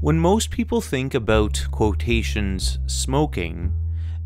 When most people think about quotations smoking,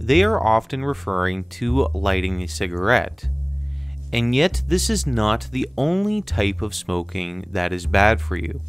they are often referring to lighting a cigarette. And yet, this is not the only type of smoking that is bad for you.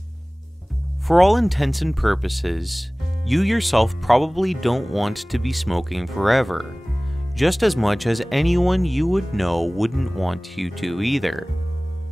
For all intents and purposes, you yourself probably don't want to be smoking forever, just as much as anyone you would know wouldn't want you to either.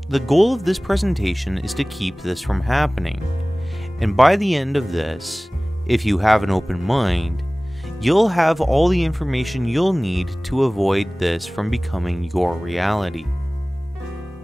The goal of this presentation is to keep this from happening, and by the end of this, if you have an open mind, you'll have all the information you'll need to avoid this from becoming your reality.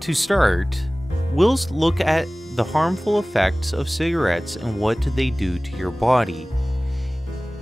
To start, we'll look at the harmful effects of cigarettes and what they do to your body.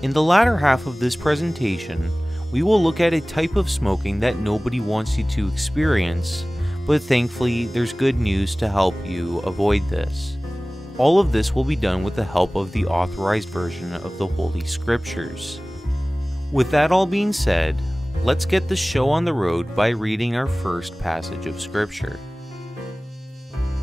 In the latter half of this presentation, we will look at a type of smoking that nobody wants you to experience, but thankfully there's good news to help you avoid this. All of this will be done with the help of the authorized version of the Holy Scriptures. With that all being said, let's get the show on the road by reading our first passage of Scripture.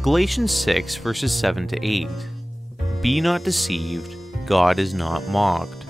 Galatians 6, verses 7 to 8. Be not deceived, God is not mocked.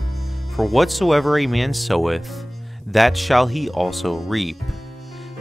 For whatsoever a man soweth, that shall he also reap.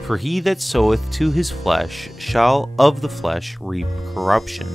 For he that soweth to his flesh shall of the flesh reap corruption.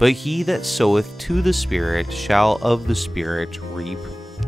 But he that soweth to the Spirit shall of the Spirit reap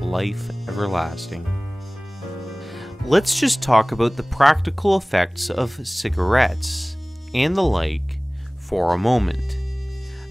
life everlasting. Let's just talk about the practical effects of cigarettes and the like for a moment.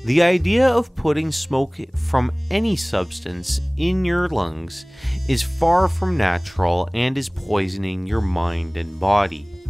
The idea of putting smoke from any substance in your lungs is far from natural and is poisoning your mind and body.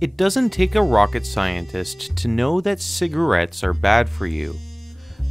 It doesn't take a rocket scientist to know that cigarettes are bad for you.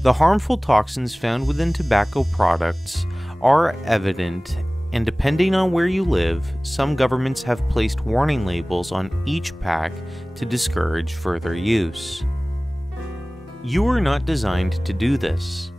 The harmful toxins found within tobacco products are evident, and depending on where you live, some governments have placed warning labels on each pack to discourage further use. You are not designed to do this,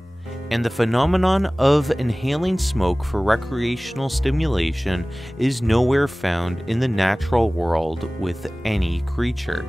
and the phenomenon of inhaling smoke for recreational stimulation is nowhere found in the natural world with any creature.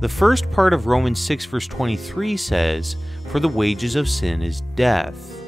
The first part of Romans 6, verse 23 says, For the wages of sin is death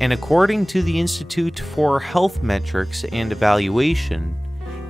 and according to the Institute for Health Metrics and Evaluation,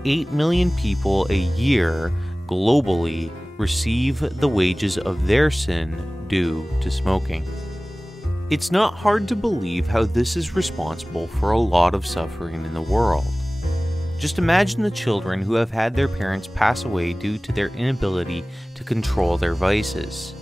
8 million people a year globally receive the wages of their sin due to smoking. It's not hard to believe how this is responsible for a lot of suffering in the world. Just imagine the children who have had their parents pass away due to their inability to control their vices.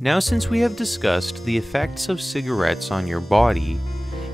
Now, since we have discussed the effects of cigarettes on your body,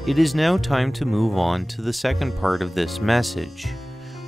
it is now time to move on to the second part of this message,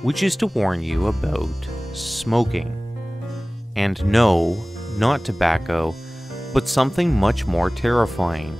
which is to warn you about smoking. And no, not tobacco, but something much more terrifying,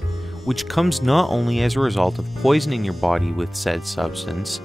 which comes not only as a result of poisoning your body with said substance,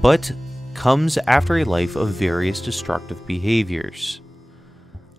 but comes after a life of various destructive behaviors.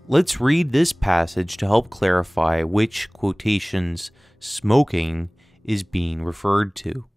Let's read this passage to help clarify which quotations smoking is being referred to.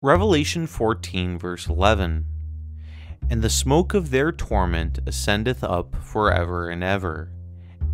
Revelation 14, verse 11 And the smoke of their torment ascendeth up for ever and ever,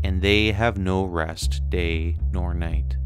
and they have no rest day nor night.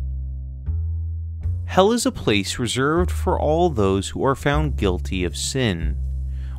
Hell is a place reserved for all those who are found guilty of sin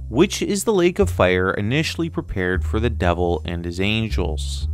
which is the lake of fire initially prepared for the devil and his angels.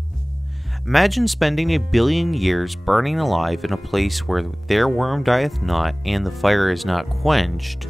Imagine spending a billion years burning alive in a place where their worm dieth not and the fire is not quenched,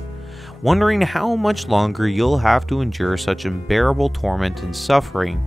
wondering how much longer you'll have to endure such unbearable torment and suffering,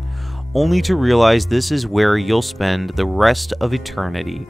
only to realize this is where you'll spend the rest of eternity.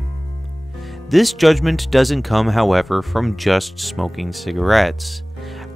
This judgment doesn't come, however, from just smoking cigarettes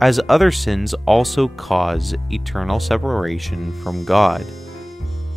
as other sins also cause eternal separation from God.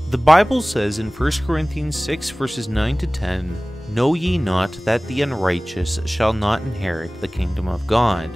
The Bible says in 1 Corinthians 6 verses 9 to 10, Know ye not that the unrighteous shall not inherit the kingdom of God?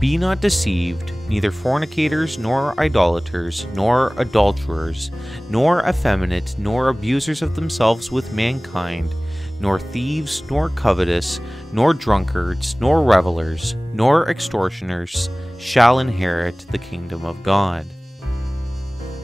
Be not deceived, neither fornicators, nor idolaters, nor adulterers, nor effeminate, nor abusers of themselves with mankind, nor thieves, nor covetous, nor drunkards, nor revelers, nor extortioners shall inherit the kingdom of God.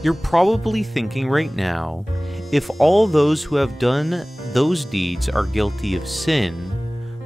You're probably thinking right now, if all those who have done those deeds are guilty of sin,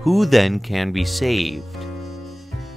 who then can be saved?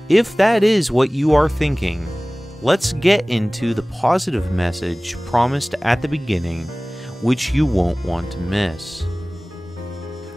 If that is what you are thinking, let's get into the positive message promised at the beginning, which you won't want to miss.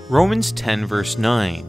Romans 10, verse 9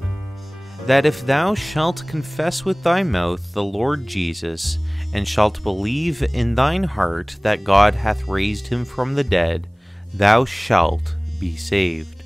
That if thou shalt confess with thy mouth the Lord Jesus, and shalt believe in thine heart that God hath raised him from the dead, thou shalt be saved.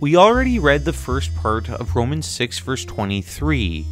We already read the first part of Romans 6, verse 23,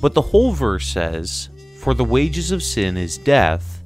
but the whole verse says, For the wages of sin is death,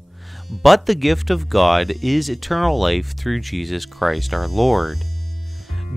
but the gift of God is eternal life through Jesus Christ our Lord.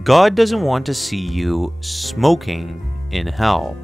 God doesn't want to see you smoking in hell.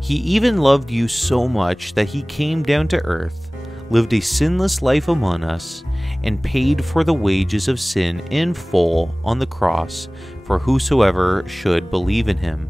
He even loved you so much that he came down to earth, lived a sinless life among us, and paid for the wages of sin in full on the cross for whosoever should believe in him.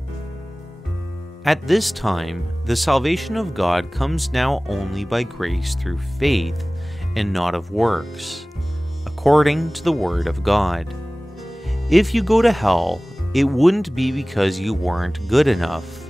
At this time, the salvation of God comes now only by grace through faith and not of works, according to the Word of God. If you go to hell, it wouldn't be because you weren't good enough,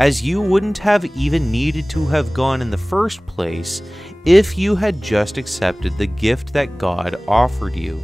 as you wouldn't have even needed to have gone in the first place if you had just accepted the gift that God offered you.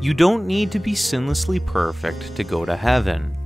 You don't need to be sinlessly perfect to go to heaven,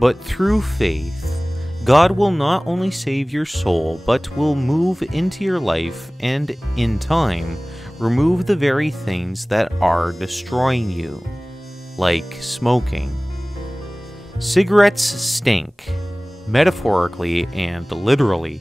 but through faith, God will not only save your soul, but will move into your life and, in time, remove the very things that are destroying you, like smoking. Cigarettes stink, metaphorically and literally,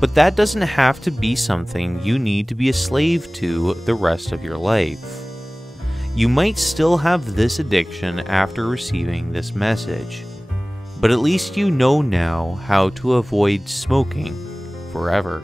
but that doesn't have to be something you need to be a slave to the rest of your life. You might still have this addiction after receiving this message but at least you know now how to avoid smoking forever.